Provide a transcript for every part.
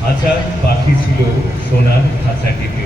খাঁচার পাখি ছিল সোনার খাঁচাটিতে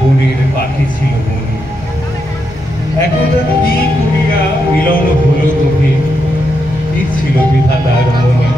বনের পাখি ছিল বনে। আর কি করিয়া মিলন হলো তোকে? কি ছিল বিধাতার মনে?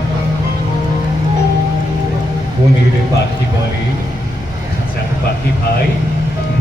বনের পাখি বলে, খাঁচার পাখি ভাই,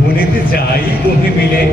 বনেতে যাই বনে মিলে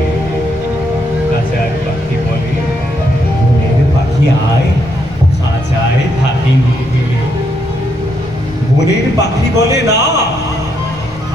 খাঁচার পাখি বলে, বনের পাখি আয়। পাখি বলে না।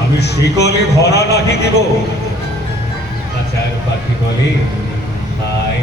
আমি শিকলে ভরা নাকি দেব? খাঁচার পাখি বলে তাই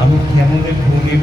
আমি কেমন বনে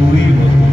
দূরের মতো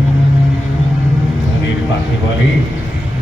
পাখি বলে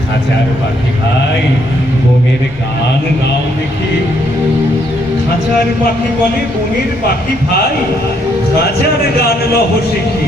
খাঁচার পাখি ভাই। বনের গান নাও দেখি। খাঁচার পাখি বলে, বনের পাখি ভাই। খাঁচার গান লহ শিখি।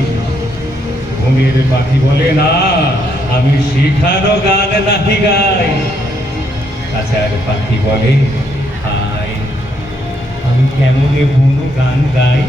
বনের পাখি বলে, না, আমি শিখানো গান নাহি গাই। কাচার পাখি বলে হাই আমি কেমনে বন গান গাই?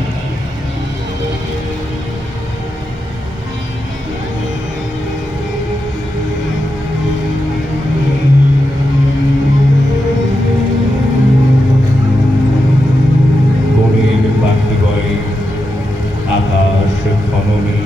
খননে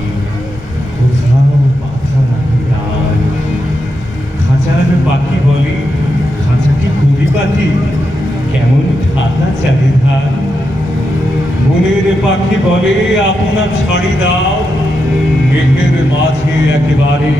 কোথাও নাকি তার খাঁচার পাখি বলে খাঁচাটি কুড়ি পাখি কেমন ঢাকা চারিধার মনের পাখি বলে আপনার ছাড়ি দাও মেঘের মাঝে একেবারে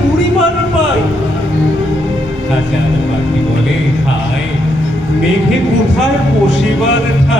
কোথায় উড়িবার পায় খাঁচার পাখি বলে খায় মেঘে কোথায় বসিবার ঠাই?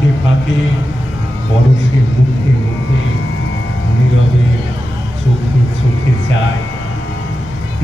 ফাঁকে ফাঁকে পরশে মুখে মুখে নীরবে চোখে চোখে যায়।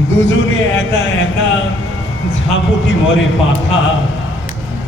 দুজনে একা একা ঝাপটি মরে পাখা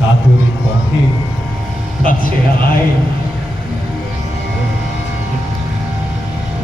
কাতরে পথে কাছে আয়।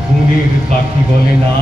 বনের পাখি বলে, না,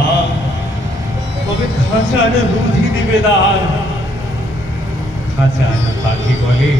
তবে খাঁচার বুদ্ধি দিবে দার খাঁচার পাখি বলে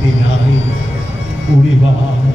শপথে আমি উড়িবার